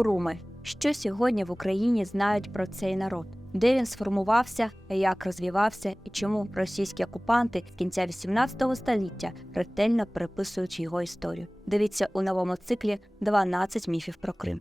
Уруми. Що сьогодні в Україні знають про цей народ? Де він сформувався, як розвивався і чому російські окупанти з кінця 18 століття ретельно переписують його історію? Дивіться у новому циклі «12 міфів про Крим.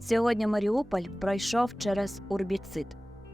Сьогодні Маріуполь пройшов через урбіцид,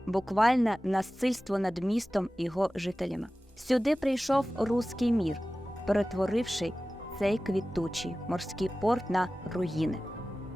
буквальне насильство над містом і його жителями. Сюди прийшов руський мір, перетворивши цей квітучий морський порт на руїни,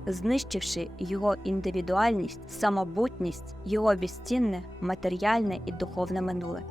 знищивши його індивідуальність, самобутність, його безцінне матеріальне і духовне минуле.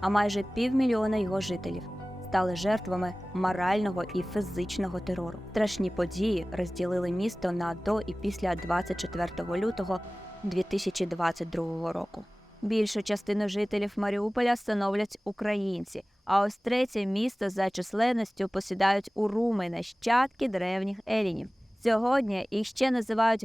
А майже півмільйона його жителів стали жертвами морального і фізичного терору. Страшні події розділили місто на до і після 24 лютого 2022 року. Більшу частину жителів Маріуполя становлять українці, а ось третє місто за численністю посідають уруми нащадки древніх елінів. Сьогодні їх ще називають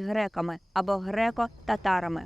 греками або греко-татарами.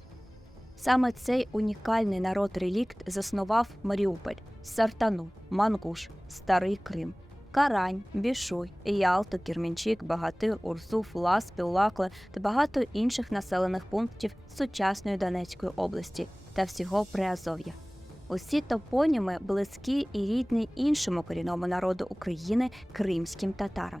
Саме цей унікальний народ-релікт заснував Маріуполь, Сартану, Мангуш, Старий Крим, Карань, Бішуй, Ялту, Кірмінчик, Багатир, Урсуф, Ласпіл, Лакле та багато інших населених пунктів сучасної Донецької області та всього Приазов'я. Усі топоніми близькі і рідні іншому корінному народу України кримським татарам.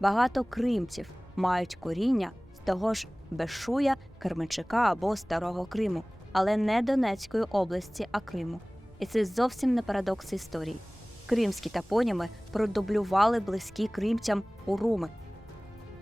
Багато кримців мають коріння з того ж Бешуя, Керменчика або Старого Криму, але не Донецької області, а Криму. І це зовсім не парадокс історії. Кримські топоніми продублювали близькі кримцям уруми.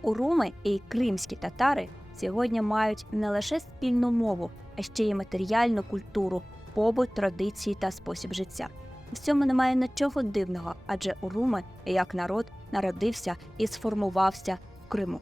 Уруми і кримські татари сьогодні мають не лише спільну мову, а ще й матеріальну культуру, побут, традиції та спосіб життя. В цьому немає нічого дивного, адже уруми, як народ, народився і сформувався в Криму.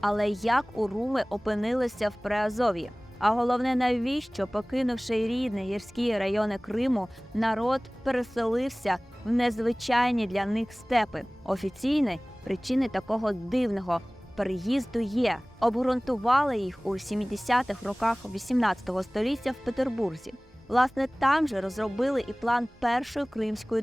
Але як уруми опинилися в Приазов'ї? А головне, навіщо, покинувши рідні гірські райони Криму, народ переселився в незвичайні для них степи? Офіційні причини такого дивного переїзду є. Обґрунтували їх у 70-х роках 18 століття в Петербурзі. Власне, там же розробили і план першої кримської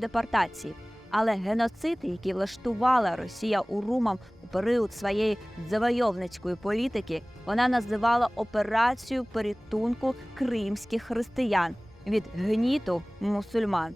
депортації. Але геноцид, який влаштувала Росія урумам у період своєї завойовницької політики, вона називала операцією порятунку кримських християн від гніту мусульман.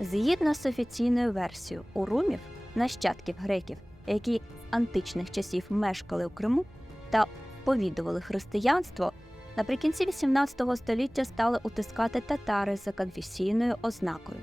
Згідно з офіційною версією урумів, нащадків греків, які з античних часів мешкали у Криму та повідували християнство, наприкінці 18 століття стали утискати татари за конфесійною ознакою.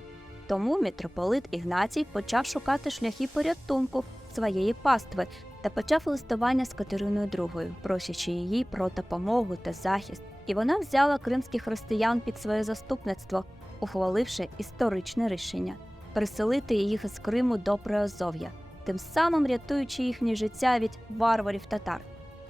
Тому митрополит Ігнатій почав шукати шляхи порятунку своєї пастви та почав листування з Катериною II, просячи її про допомогу та захист. І вона взяла кримських християн під своє заступництво, ухваливши історичне рішення переселити їх з Криму до Приазов'я, тим самим рятуючи їхнє життя від варварів татар.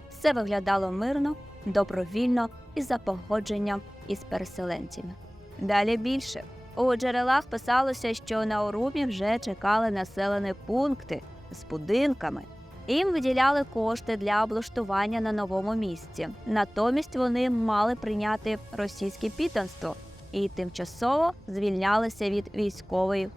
Все виглядало мирно, добровільно і за погодженням із переселенцями. Далі більше. У джерелах писалося, що на Орумі вже чекали населені пункти з будинками. Їм виділяли кошти для облаштування на новому місці. Натомість вони мали прийняти російське підданство і тимчасово звільнялися від військової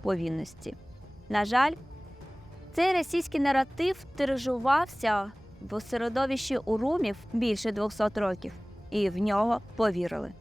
повінності. На жаль, цей російський наратив тиражувався в середовищі урумів більше 200 років, і в нього повірили.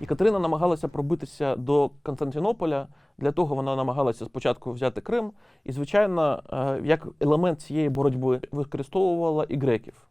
І Катерина намагалася пробитися до Константинополя. Для того вона намагалася спочатку взяти Крим, і, звичайно, е, як елемент цієї боротьби використовувала і греків.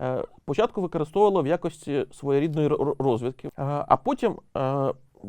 Е, Спочатку використовувала в якості своєрідної розвідки, Е, а потім,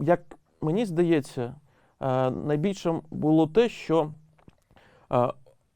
як мені здається, найбільшим було те, що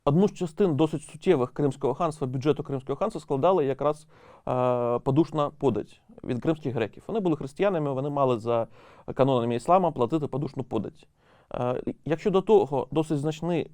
одну з частин досить суттєвих Кримського ханства, бюджету Кримського ханства складала якраз е, подушна подать від кримських греків. Вони були християнами, вони мали за канонами іслама платити подушну подать. Е, Якщо до того досить значний,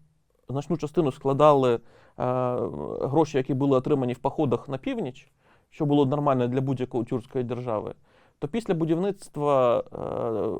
значну частину складали е, гроші, які були отримані в походах на північ, що було нормально для будь-якої тюркської держави, то після будівництва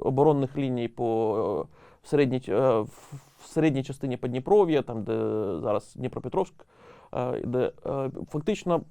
оборонних ліній по е, середній, е, в в середній частині Подніпров'я, там де зараз Дніпропетровськ, е, де е, фактично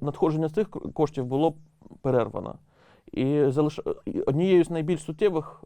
надходження цих коштів було перервано. І залиш... однією з найбільш суттєвих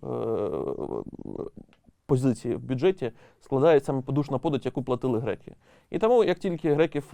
позиції в бюджеті складає саме подушна подать, яку платили греки. І тому, як тільки греків,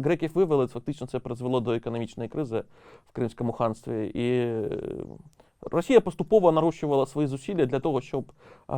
греків вивели, фактично це призвело до економічної кризи в Кримському ханстві. І Росія поступово нарощувала свої зусилля для того, щоб е,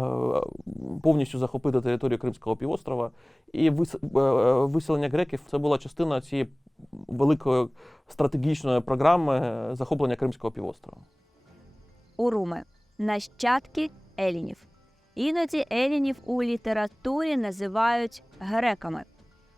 повністю захопити територію Кримського півострова. І вис- е, виселення греків це була частина цієї великої стратегічної програми е, захоплення Кримського півострова. Уруми нащадки елінів. Іноді елінів у літературі називають греками.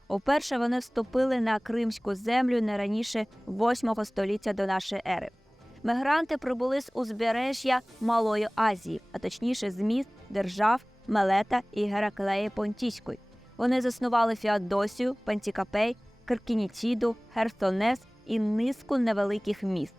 Уперше вони вступили на кримську землю не раніше 8 століття до нашої ери. Мігранти прибули з узбережжя Малої Азії, а точніше з міст держав Мелета і Гераклеї Понтійської. Вони заснували Феодосію, Пантікапей, Киркінітіду, Херсонес і низку невеликих міст.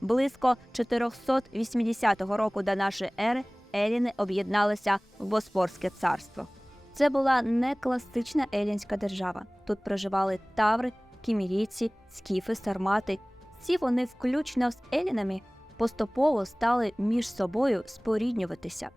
Близько 480 року до нашої ери еліни об'єдналися в Боспорське царство. Це була не класична елінська держава. Тут проживали таври, кімірійці, скіфи, сармати. Всі вони, включно з елінами, поступово стали між собою споріднюватися.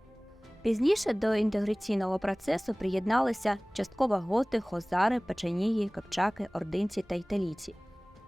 Пізніше до інтеграційного процесу приєдналися частково готи, хозари, печенії, копчаки, ординці та італійці.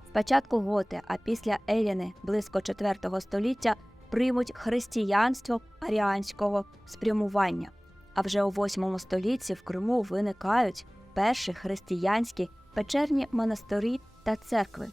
Спочатку готи, а після Еліни близько 4 століття приймуть християнство аріанського спрямування. А вже у 8 столітті в Криму виникають перші християнські печерні монастирі та церкви.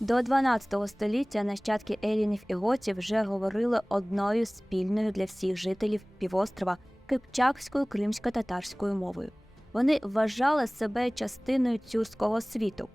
До 12 століття нащадки елінів і готів вже говорили одною спільною для всіх жителів півострова кипчакською кримсько-татарською мовою. Вони вважали себе частиною тюркського світу,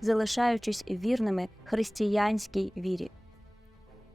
залишаючись вірними християнській вірі.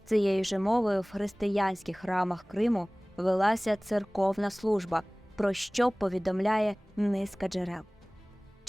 Цією же мовою в християнських храмах Криму велася церковна служба, про що повідомляє низка джерел.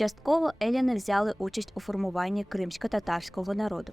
Частково еліни взяли участь у формуванні кримсько-татарського народу,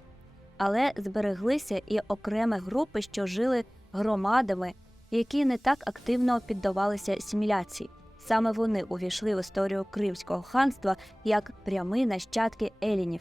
але збереглися і окремі групи, що жили громадами, які не так активно піддавалися асиміляції. Саме вони увійшли в історію Кримського ханства як прямі нащадки елінів.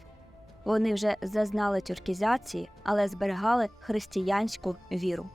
Вони вже зазнали тюркізації, але зберігали християнську віру.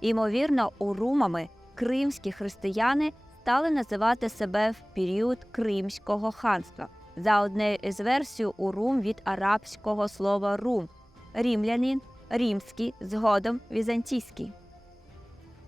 Імовірно, урумами кримські християни стали називати себе в період Кримського ханства. За однією із версій, урум від арабського слова рум рімлянин, римський, згодом візантійський.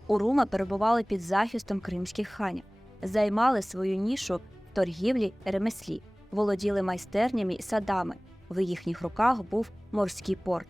Уруми перебували під захистом кримських ханів, займали свою нішу в торгівлі ремеслі, володіли майстернями і садами. В їхніх руках був морський порт.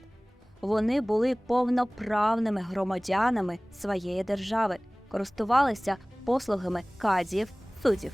Вони були повноправними громадянами своєї держави, користувалися послугами кадіїв, суддів,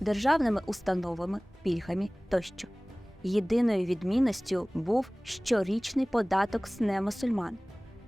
державними установами, пільгами тощо. Єдиною відмінністю був щорічний податок з немусульман.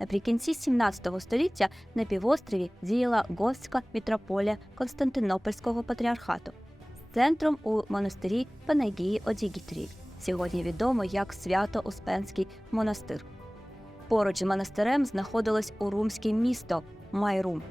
Наприкінці 17 століття на півострові діяла готська мітрополія Константинопольського патріархату з центром у монастирі Панагії Одігітрі, сьогодні відомо як Свято-Успенський монастир. Поруч з монастирем знаходилось урумське місто Майрум.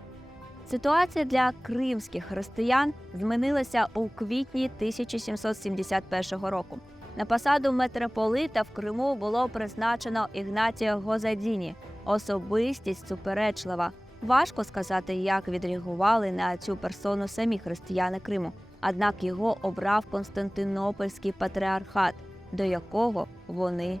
Ситуація для кримських християн змінилася у квітні 1771 року. На посаду митрополита в Криму було призначено Ігнатія Гозадіні, особистість суперечлива. Важко сказати, як відреагували на цю персону самі християни Криму. Однак його обрав Константинопольський патріархат, до якого вони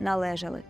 належали.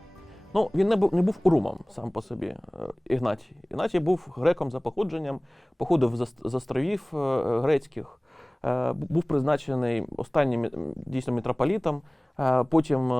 Ну, він не був, не був урумом сам по собі, е, Ігнатій. Ігнатій був греком за походженням, походив з островів е, грецьких, е, був призначений останнім дійсно митрополітом. Е, Потім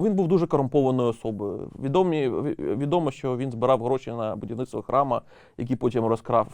він був дуже корумпованою особою. Відомі, відомо, що він збирав гроші на будівництво храма, який потім розкрав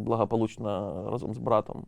благополучно разом з братом.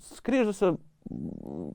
Скоріше все,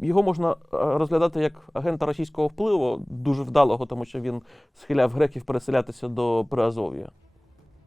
його можна е, розглядати як агента російського впливу, дуже вдалого, тому що він схиляв греків переселятися до Приазов'я.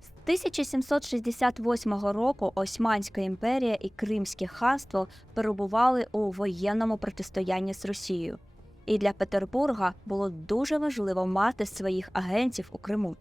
З 1768 року Османська імперія і Кримське ханство перебували у воєнному протистоянні з Росією. І для Петербурга було дуже важливо мати своїх агентів у Криму.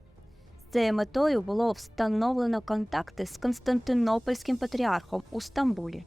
З цією метою було встановлено контакти з Константинопольським патріархом у Стамбулі.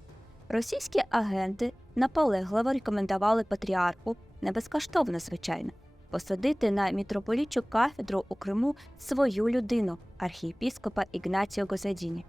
Російські агенти наполегливо рекомендували патріарху, не безкоштовно, звичайно, посадити на мітрополічу кафедру у Криму свою людину, архієпіскопа Ігнатіо Гозадіні.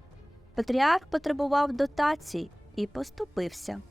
Патріарх потребував дотацій і поступився.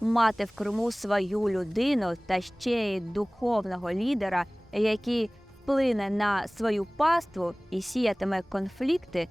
Мати в Криму свою людину та ще й духовного лідера, який вплине на свою паству і сіятиме конфлікти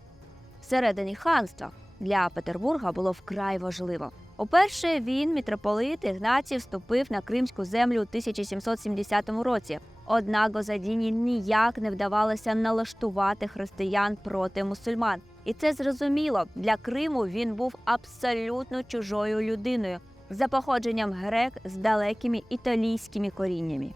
всередині ханства, для Петербурга було вкрай важливо. Уперше він, митрополит Ігнатій, вступив на кримську землю у 1770 році. Однак Гозадіні ніяк не вдавалося налаштувати християн проти мусульман. І це зрозуміло. Для Криму він був абсолютно чужою людиною за походженням грек з далекими італійськими коріннями.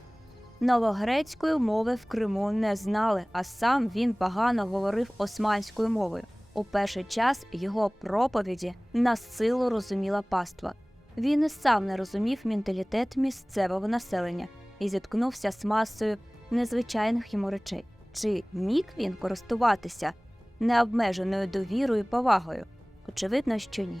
Новогрецької мови в Криму не знали, а сам він погано говорив османською мовою. У перший час його проповіді на силу розуміла паства. Він і сам не розумів менталітет місцевого населення і зіткнувся з масою незвичайних йому речей. Чи міг він користуватися необмеженою довірою і повагою? Очевидно, що ні.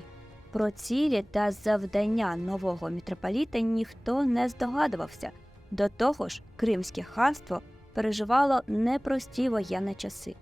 Про цілі та завдання нового митрополіта ніхто не здогадувався. До того ж, Кримське ханство переживало непрості воєнні часи.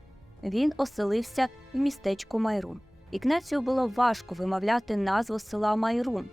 Він оселився в містечку Майрун. Ігнацію було важко вимовляти назву села Майрун,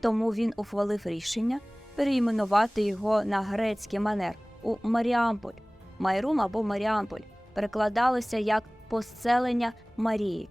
тому він ухвалив рішення перейменувати його на грецький манер у Маріамполь. Майрум або Маріамполь перекладалося як поселення Марії.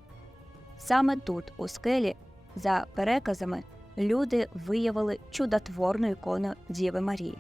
Саме тут, у скелі, за переказами, люди виявили чудотворну ікону Діви Марії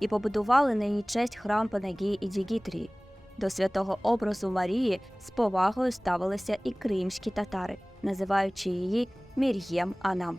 і побудували на її честь храм Панагії і Дігітрії. До святого образу Марії з повагою ставилися і кримські татари, називаючи її Мір'єм Анам.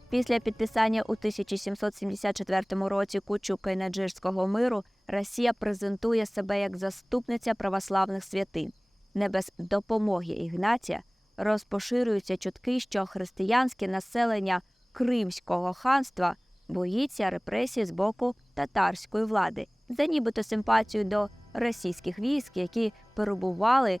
Після підписання у 1774 році Кучука і Наджирського миру Росія презентує себе як заступниця православних святинь. Не без допомоги Ігнатія розпоширюються чутки, що християнське населення Кримського ханства боїться репресій з боку татарської влади за нібито симпатію до російських військ, які перебували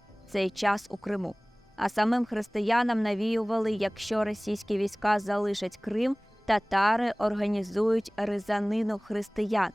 цей час у Криму. А самим християнам навіювали, якщо російські війська залишать Крим, татари організують ризанину християн.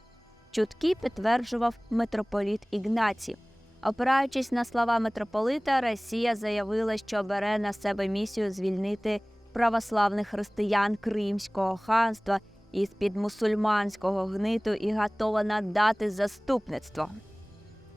Чутки підтверджував митрополіт Ігнатій. Опираючись на слова митрополита, Росія заявила, що бере на себе місію звільнити православних християн Кримського ханства із під мусульманського гниту і готова надати заступництво.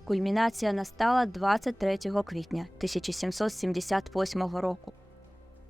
Кульмінація настала 23 квітня 1778 року.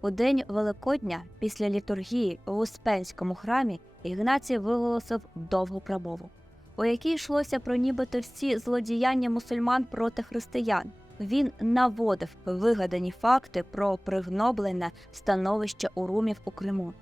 У день Великодня, після літургії в Успенському храмі, Ігнацій виголосив довгу промову, у якій йшлося про нібито всі злодіяння мусульман проти християн. Він наводив вигадані факти про пригноблене становище урумів у Криму,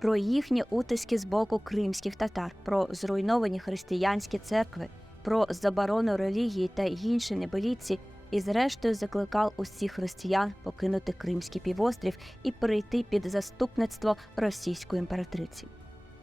про їхні утиски з боку кримських татар, про зруйновані християнські церкви, про заборону релігії та інші небеліці, і зрештою закликав усіх християн покинути Кримський півострів і перейти під заступництво російської імператриці.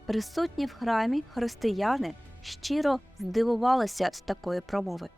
Присутні в храмі християни щиро здивувалися з такої промови.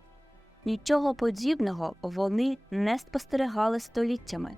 Нічого подібного вони не спостерігали століттями.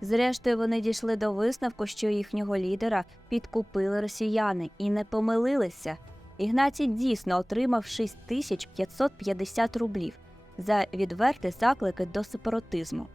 Зрештою, вони дійшли до висновку, що їхнього лідера підкупили росіяни і не помилилися. Ігнатій дійсно отримав 6550 рублів за відверті заклики до сепаратизму.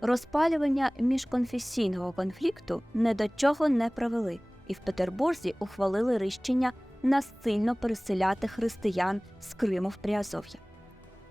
Розпалювання міжконфесійного конфлікту не до чого не привели, і в Петербурзі ухвалили рішення насильно переселяти християн з Криму в Приазов'я.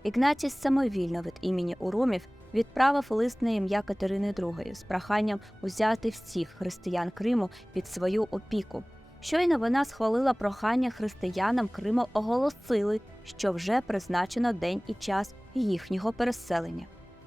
Ігнатій самовільно від імені Урумів відправив лист на ім'я Катерини II з проханням узяти всіх християн Криму під свою опіку. Щойно вона схвалила прохання християнам Криму оголосили, що вже призначено день і час їхнього переселення.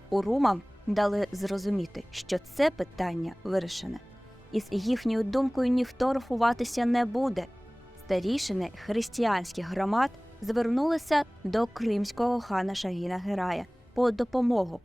Урумам дали зрозуміти, що це питання вирішене, і з їхньою думкою ніхто рахуватися не буде. Старішини християнських громад звернулися до кримського хана Шагіна Герая по допомогу.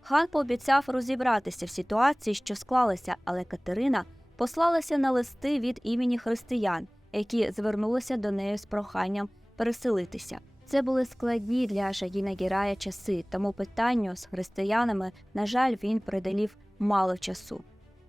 Хан пообіцяв розібратися в ситуації, що склалася, але Катерина послалася на листи від імені християн, які звернулися до неї з проханням переселитися. Це були складні для Шагіна Герая часи, тому питанню з християнами, на жаль, він приділив мало часу.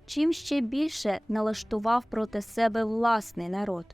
Чим ще більше налаштував проти себе власний народ.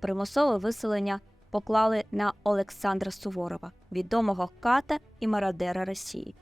Примусове виселення поклали на Олександра Суворова, відомого ката і мародера Росії.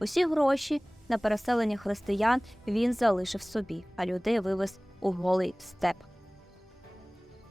Усі гроші, на переселення християн він залишив собі, а людей вивез у голий степ.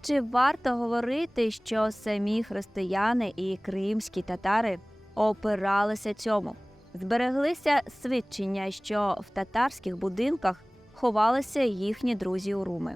Чи варто говорити, що самі християни і кримські татари опиралися цьому? Збереглися свідчення, що в татарських будинках ховалися їхні друзі уруми.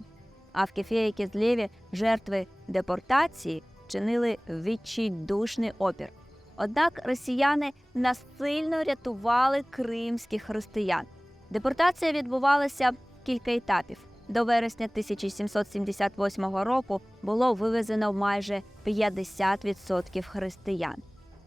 А в Кефеї Кізлєві жертви депортації чинили відчайдушний опір. Однак росіяни насильно рятували кримських християн. Депортація відбувалася кілька етапів. До вересня 1778 року було вивезено майже 50% християн.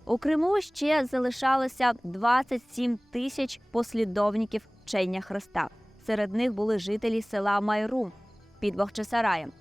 У Криму ще залишалося 27 тисяч послідовників вчення Христа. Серед них були жителі села Майрум під Бахчисараєм.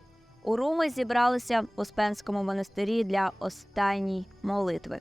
У Руми зібралися в Успенському монастирі для останньої молитви.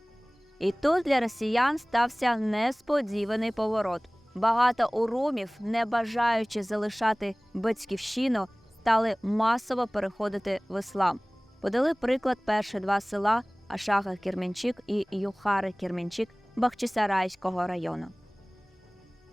І тут для росіян стався несподіваний поворот. Багато урумів, не бажаючи залишати батьківщину, стали масово переходити в іслам. Подали приклад перші два села Ашага Кірменчик і Юхари Кірменчик Бахчисарайського району.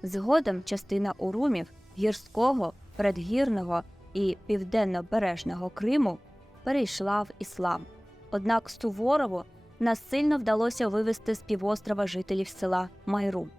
Згодом частина урумів гірського, предгірного і південно-бережного Криму перейшла в іслам. Однак Суворову насильно вдалося вивести з півострова жителів села Майрум.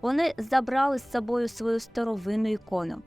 Вони забрали з собою свою старовинну ікону.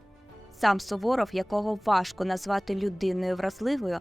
Сам Суворов, якого важко назвати людиною вразливою,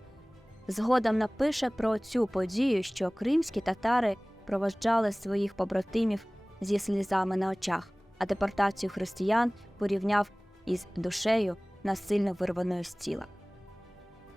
згодом напише про цю подію, що кримські татари проводжали своїх побратимів зі слізами на очах, а депортацію християн порівняв із душею насильно вирваною з тіла.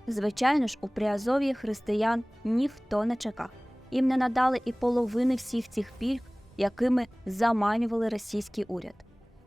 Звичайно ж, у Приазов'ї християн ніхто не чекав. Їм не надали і половини всіх цих пільг, якими заманювали російський уряд.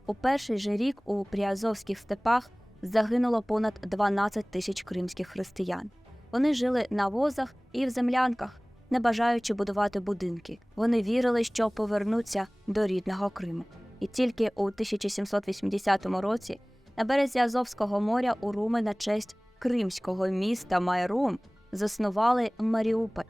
У перший же рік у Приазовських степах загинуло понад 12 тисяч кримських християн. Вони жили на возах і в землянках, не бажаючи будувати будинки. Вони вірили, що повернуться до рідного Криму. І тільки у 1780 році на березі Азовського моря у Руми на честь кримського міста Майрум заснували Маріуполь.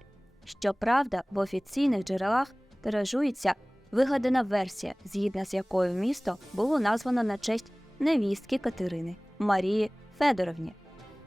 Щоправда, в офіційних джерелах тиражується вигадана версія, згідно з якою місто було названо на честь невістки Катерини Марії Федоровні.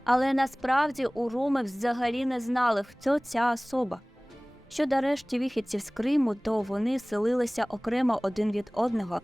Але насправді у Руми взагалі не знали, хто ця особа. Щодо решті вихідців з Криму, то вони селилися окремо один від одного,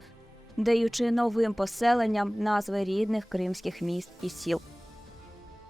даючи новим поселенням назви рідних кримських міст і сіл.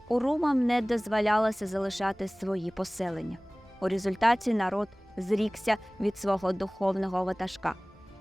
У Румам не дозволялося залишати свої поселення. У результаті народ зрікся від свого духовного ватажка.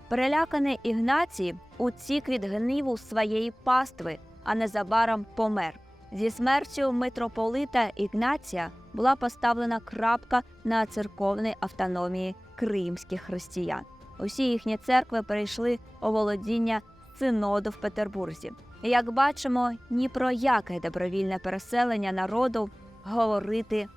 Переляканий Ігнацій утік від гніву своєї пастви, а незабаром помер. Зі смертю митрополита Ігнація була поставлена крапка на церковній автономії кримських християн. Усі їхні церкви перейшли у володіння синоду в Петербурзі. Як бачимо, ні про яке добровільне переселення народу говорити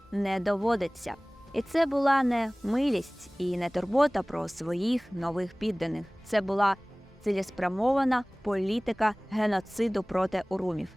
не доводиться. І це була не милість і не турбота про своїх нових підданих. Це була цілеспрямована політика геноциду проти урумів.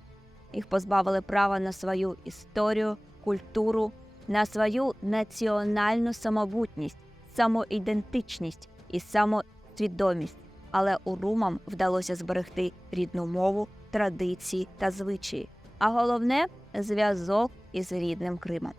Їх позбавили права на свою історію, культуру, на свою національну самобутність, самоідентичність і самосвідомість. Але урумам вдалося зберегти рідну мову, традиції та звичаї, а головне зв'язок із рідним Кримом.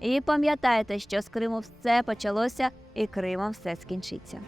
І пам'ятайте, що з Криму все почалося, і Кримом все скінчиться.